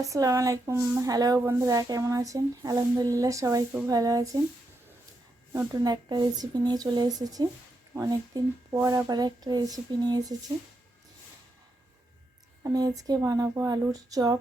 আসসালামু আলাইকুম। হ্যালো বন্ধুরা, কেমন আছেন? আলহামদুলিল্লাহ, সবাই খুব ভালো আছেন। নতুন একটা রেসিপি নিয়ে চলে এসেছি। অনেক দিন পর আবার একটা রেসিপি নিয়ে এসেছি। আমি আজকে বানাবো আলুর চপ।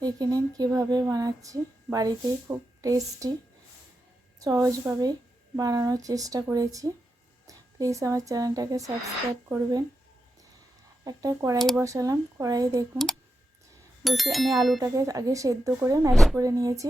দেখে নিন কীভাবে বানাচ্ছি। বাড়িতেই খুব টেস্টি সহজভাবেই বানানোর চেষ্টা করেছি। প্লিজ আমার চ্যানেলটাকে সাবস্ক্রাইব করবেন। একটা কড়াই বসালাম কড়াই দেখুন। বসে আমি আলুটাকে আগে সেদ্ধ করে ম্যাশ করে নিয়েছি।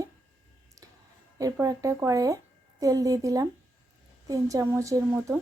এরপর একটা কড়াইয়ে তেল দিয়ে দিলাম, তিন চামচের মতো।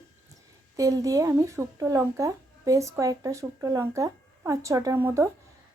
তেল দিয়ে আমি শুকনো লঙ্কা, বেশ কয়েকটা শুকনো লঙ্কা, পাঁচ ছটার মতো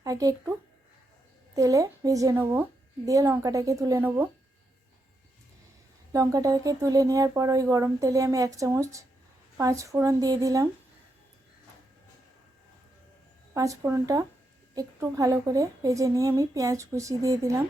আগে একটু তেলে ভেজে নেব, দিয়ে লঙ্কাটাকে তুলে নেব। লঙ্কাটাকে তুলে নেওয়ার পর ওই গরম তেলে আমি এক চামচ পাঁচ ফোড়ন দিয়ে দিলাম। পাঁচ ফোড়নটা একটু ভালো করে ভেজে নিয়ে আমি পেঁয়াজ কুচি দিয়ে দিলাম।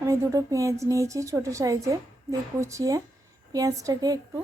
আমি দুটো পেঁয়াজ নিয়েছি ছোট সাইজে দিয়ে কুচিয়ে পেঁয়াজটাকে একটু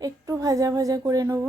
একটু ভাজা ভাজা করে নেব।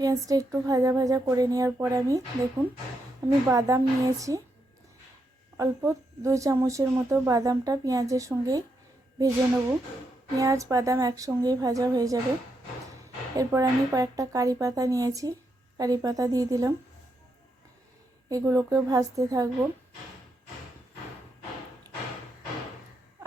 পেঁয়াজটা একটু ভাজা ভাজা করে নেওয়ার পর আমি, দেখুন, আমি বাদাম নিয়েছি। অল্প দুই চামচের মতো বাদামটা পেঁয়াজের সঙ্গেই ভেজে নেব। পেঁয়াজ, বাদাম একসঙ্গেই ভাজা হয়ে যাবে। এরপর আমি কয়েকটা কারি পাতা নিয়েছি। কারি পাতা দিয়ে দিলাম। এগুলোকেও ভাজতে থাকব।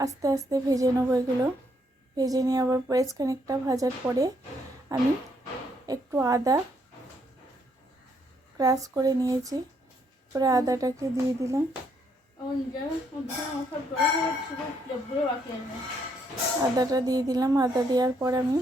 আস্তে আস্তে ভেজে নেব এগুলো। ভেজে নিয়ে আবার বেশ খানিকটা ভাজার পরে আমি একটু আদা ক্রাশ করে নিয়েছি। পরে আদাটাকে দিয়ে দিলাম। আদাটা দিয়ে দিলাম। আদা দেওয়ার পর আমি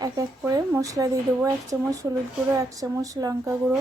এক এক করে মশলা দিয়ে দেবো। এক চামচ হলুদ গুঁড়ো, এক চামচ লঙ্কা গুঁড়ো,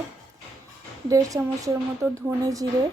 দেড় চামচের মতো ধনে জিরে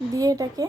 দিয়ে এটাকে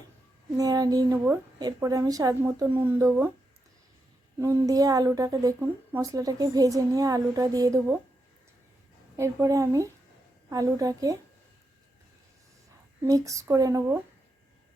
নেড়া নিয়ে নেব। এরপরে আমি স্বাদ মতো নুন দেবো। নুন দিয়ে আলুটাকে দেখুন, মশলাটাকে ভেজে নিয়ে আলুটা দিয়ে দেবো। এরপরে আমি আলুটাকে মিক্স করে নেব।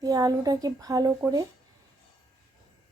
দিয়ে আলুটাকে ভালো করে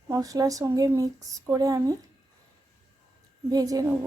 মশলার সঙ্গে মিক্স করে আমি ভেজে নেব।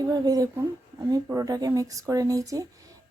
এভাবে দেখুন, আমি পুরোটাকে মিক্স করে নিয়েছি।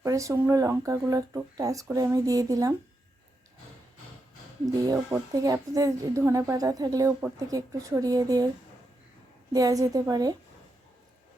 পরে শুকনো লঙ্কাগুলো একটু টাচ করে আমি দিয়ে দিলাম। দিয়ে ওপর থেকে, আপনাদের ধনে পাতা থাকলে ওপর থেকে একটু ছড়িয়ে দিয়ে দেওয়া যেতে পারে।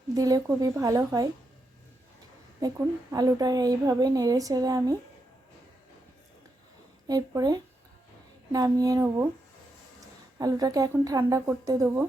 দিলে খুবই ভালো হয়। দেখুন, আলুটা এইভাবে নেড়ে ছেড়ে আমি এরপরে নামিয়ে নেব। আলুটাকে এখন ঠান্ডা করতে দেবো।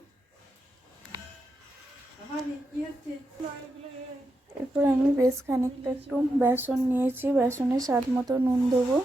এরপর আমি বেশ খানিকটা একটু বেসন নিয়েছি। বেসনের স্বাদ মতো নুন দেবো।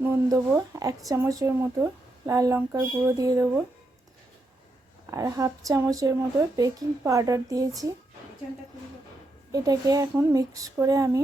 নুন দেবো, এক চামচের মতো লাল লঙ্কার গুঁড়ো দিয়ে দেবো। আর হাফ চামচের মতো বেকিং পাউডার দিয়েছি। এটাকে এখন মিক্স করে আমি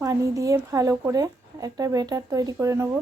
পানি দিয়ে ভালো করে একটা ব্যাটার তৈরি করে নেব।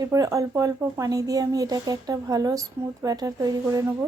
এরপরে অল্প অল্প পানি দিয়ে আমি এটাকে একটা ভালো স্মুথ ব্যাটার তৈরি করে নেব।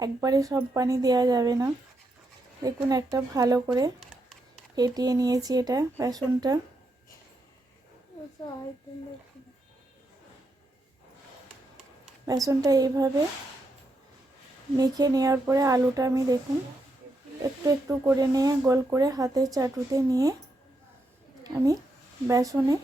একবারে সব পানি দেওয়া যাবে না। দেখুন একটা ভালো করে কেটিয়ে নিয়েছি এটা বেসনটা। বেসনটা এইভাবে মেখে নেওয়ার পরে আলুটা আমি দেখুন, একটু একটু করে নিয়ে গোল করে হাতের চাটুতে নিয়ে আমি বেসনে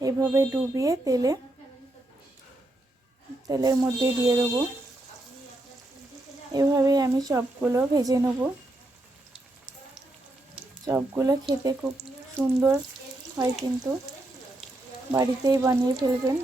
এভাবে ডুবিয়ে তেলে, তেলের মধ্যে দিয়ে দেবো। এভাবেই আমি চপগুলো ভেজে নেব। চপগুলো খেতে খুব সুন্দর হয় কিন্তু, বাড়িতেই বানিয়ে ফেলবেন,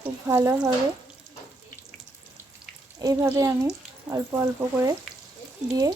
খুব ভালো হবে। এইভাবে আমি অল্প অল্প করে দিয়ে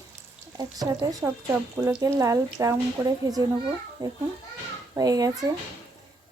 একসাথে সব চপগুলোকে লাল ব্রাউন করে ভেজে নেব। দেখুন, হয়ে গেছে।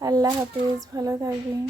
আল্লাহ হাফিজ, ভালো থাকবেন।